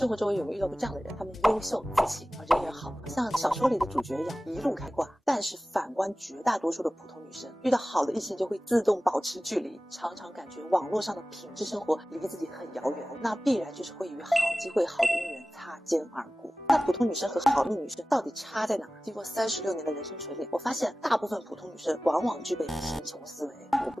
生活中有没有遇到过这样的人？他们优秀、自信，而人缘好，像小说里的主角一样一路开挂。但是反观绝大多数的普通女生，遇到好的异性就会自动保持距离，常常感觉网络上的品质生活离自己很遥远，那必然就是会与好机会、好的姻缘擦肩而过。那普通女生和好命女生到底差在哪？经过三十六年的人生锤炼，我发现大部分普通女生往往具备贫穷思维，我不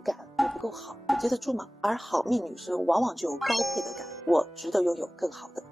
敢，我不够好，我接得住吗？而好命女生往往具有高配得感，我值得拥有更好的。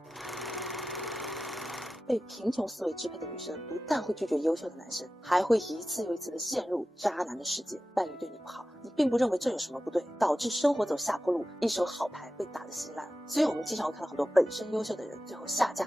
被贫穷思维支配的女生，不但会拒绝优秀的男生，还会一次又一次的陷入渣男的世界。伴侣对你不好，你并不认为这有什么不对，导致生活走下坡路，一手好牌被打得稀烂。所以，我们经常会看到很多本身优秀的人，最后下嫁。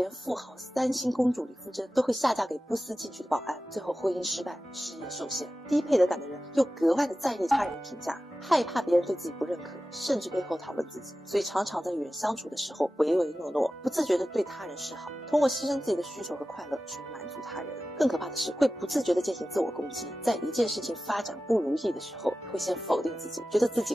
连富豪三星公主李富珍都会下嫁给不思进取的保安，最后婚姻失败，事业受限。低配得感的人又格外的在意他人评价，害怕别人对自己不认可，甚至背后讨论自己，所以常常在与人相处的时候唯唯诺诺，不自觉的对他人示好，通过牺牲自己的需求和快乐去满足他人。更可怕的是，会不自觉的进行自我攻击，在一件事情发展不如意的时候，会先否定自己，觉得自己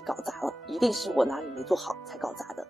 搞砸了，一定是我哪里没做好才搞砸的。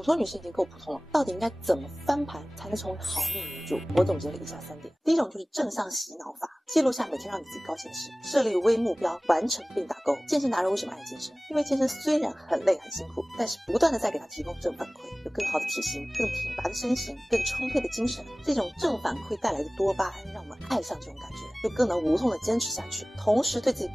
普通女生已经够普通了，到底应该怎么翻盘才能成为好命女主？我总结了以下三点：第一种就是正向洗脑法，记录下每天让你自己高兴的事，设立微目标，完成并打勾。健身达人为什么爱健身？因为健身虽然很累很辛苦，但是不断的在给他提供正反馈，有更好的体型、更挺拔的身形、更充沛的精神。这种正反馈带来的多巴胺，让我们爱上这种感觉，又更能无痛的坚持下去，同时对自己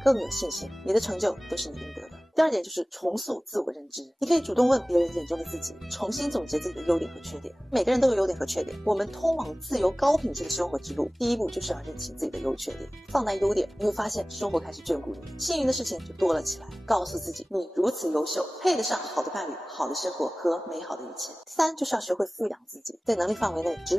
更有信心。你的成就都是你应得的。第二点就是重塑自我认知，你可以主动问别人眼中的自己，重新总结自己的优点和缺点。每个人都有优点和缺点，我们通往自由高品质的生活之路，第一步就是要认清自己的优缺点，放大优点，你会发现生活开始眷顾你，幸运的事情就多了起来。告诉自己，你如此优秀，配得上好的伴侣、好的生活和美好的一切。三就是要学会富养自己，在能力范围内只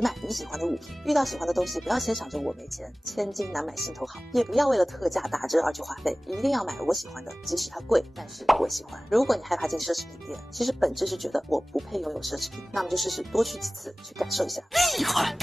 买你喜欢的物品，遇到喜欢的东西不要先想着我没钱，千金难买心头好，也不要为了特价打折而去花费，一定要买我喜欢的，即使它贵，但。是我喜欢。如果你害怕进奢侈品店，其实本质是觉得我不配拥有奢侈品，那么就试试多去几次，去感受一下。厉害！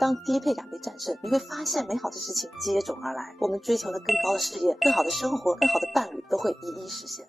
当低配感被战胜，你会发现美好的事情接踵而来。我们追求的更高的事业、更好的生活、更好的伴侣，都会一一实现。